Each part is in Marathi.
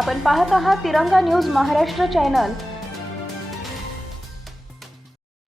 पाहत आहात Tiranga news Maharashtra channel.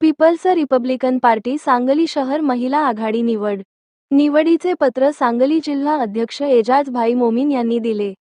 Peoples republican party Sangli शहर महिला आघाडी निवड. निवडीचे पत्र सांगली जिल्हा अध्यक्ष एजाज भाई मोमीन यांनी दिले.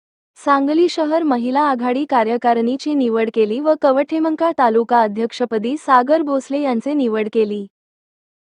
सांगली शहर महिला आघाडी कार्यकारिणीची निवड केली व कवठेमंकाळ तालुका अध्यक्षपदी सागर भोसले यांचे निवड केली.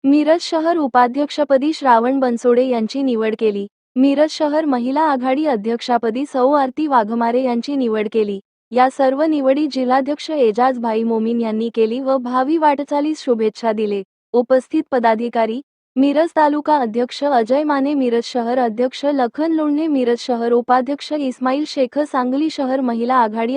मिरज शहर उपाध्यक्षपदी श्रावण बनसोडे यांची निवड केली. मिरज शहर महिला आघाडी अध्यक्षापदी सौ आरती वाघमारे यांची निवड केली. या सर्व निवडी जिल्हाध्यक्ष एजाजभाई मोमीन यांनी केली व भावी वाटचालीस शुभेच्छा दिले. उपस्थित पदाधिकारी मिरज तालुका अध्यक्ष अजय माने मिरज शहर अध्यक्ष लखन लोणने मिरज शहर उपाध्यक्ष इस्माईल शेख सांगली शहर महिला आघाडी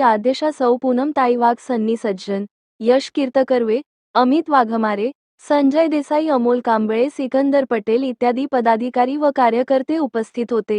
आदेशा सौ पूनम ताई वाघ सन्नी सज्जन यश कीर्तकर्वे अमित वाघमारे संजय देसाई अमोल कांबळे सिकंदर पटेल इत्यादी पदाधिकारी व कार्यकर्ते उपस्थित होते.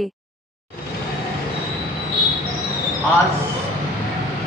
आज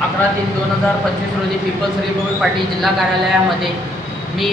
अकरा तीन दोन हजार पंचवीस रोजी पीपल्स रिपब्लिक पार्टी जिल्हा कार्यालयामध्ये मी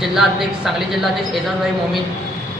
जिल्हाध्यक्ष सांगली जिल्हाध्यक्ष एजाजभाई मोमीन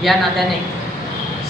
या नात्याने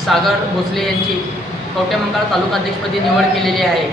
सागर भोसले यांची कवटेमंकाळ तालुका अध्यक्षपदी निवड केलेली आहे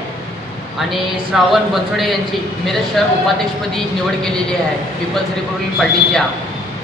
आणि श्रावण बनसोडे यांची मिरज शहर उपाध्यक्षपदी निवड केलेली आहे पीपल्स रिपब्लिक पार्टीच्या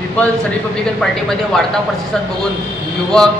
पीपल्स रिपब्लिकन पार्टीमध्ये वाढता प्रतिसाद बघून युवक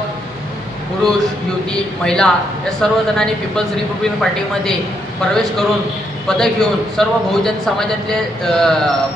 पुरुष युवती महिला या सर्वजणांनी पीपल्स रिपब्लिकन पार्टीमध्ये प्रवेश करून पदक घेऊन सर्व बहुजन समाजातले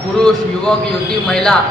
पुरुष युवक युवती महिला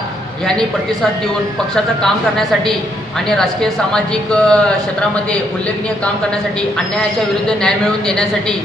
यांनी प्रतिसाद देऊन पक्षाचं काम करण्यासाठी आणि राजकीय सामाजिक क्षेत्रामध्ये उल्लेखनीय काम करण्यासाठी अन्यायाच्या विरुद्ध न्याय मिळवून देण्यासाठी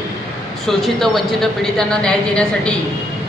शोषित वंचित पीडितांना न्याय देण्यासाठी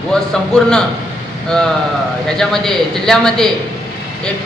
व संपूर्ण ह्याच्यामध्ये जिल्ह्यामध्ये एक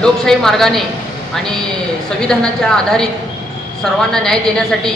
लोकशाही मार्गाने आणि संविधानाच्या आधारित सर्वांना न्याय देण्यासाठी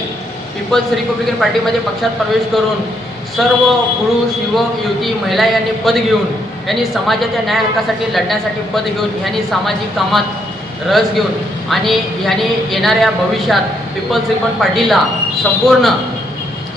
पीपल्स रिपब्लिकन पार्टीमध्ये पक्षात प्रवेश करून सर्व पुरुष युवक युवती महिला यांनी पद घेऊन यांनी समाजाच्या न्याय हक्कासाठी लढण्यासाठी पद घेऊन यांनी सामाजिक कामात रस घेऊन आणि यांनी येणाऱ्या भविष्यात पीपल्स रिपब्लिकन पार्टीला संपूर्ण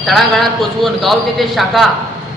तळागाळात पोचवून गाव तिथे शाखा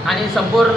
आणि संपूर्ण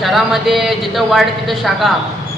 शहरामध्ये जिथं वाढ तिथं शाखा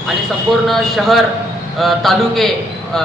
आणि संपूर्ण शहर तालुके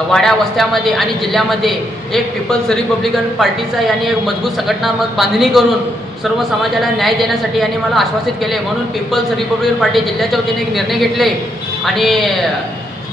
वाड्या वस्त्यामध्ये आणि जिल्ह्यामध्ये एक पीपल्स रिपब्लिकन पार्टीचा यांनी एक मजबूत संघटनात्मक बांधणी करून सर्व समाजाला न्याय देण्यासाठी यांनी मला आश्वासित केले. म्हणून पीपल्स रिपब्लिकन पार्टी जिल्ह्याच्या वतीने एक निर्णय घेतले आणि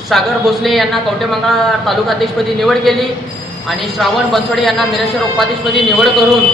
सागर भोसले यांना कवटेमंगळा तालुकाध्यक्षपदी निवड केली आणि श्रावण बनसोडे यांना मिरजशहर उपाध्यक्षपदी निवड करून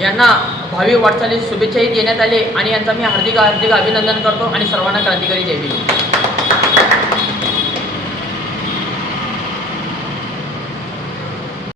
यांना भावी वाटचालीस शुभेच्छाही देण्यात आले आणि यांचा मी हार्दिक हार्दिक अभिनंदन करतो आणि सर्वांना क्रांतिकारी जय